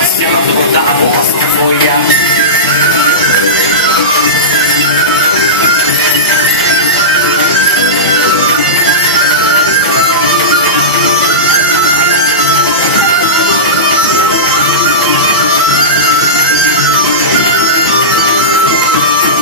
fasciato dalla vostra foglia.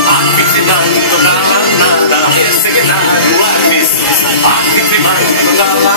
Avvicinando dalla nada, che nada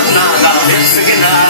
nada,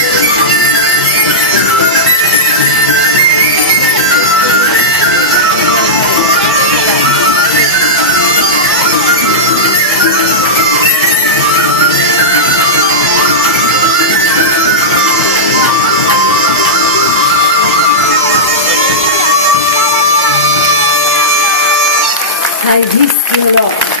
I risk you a lot.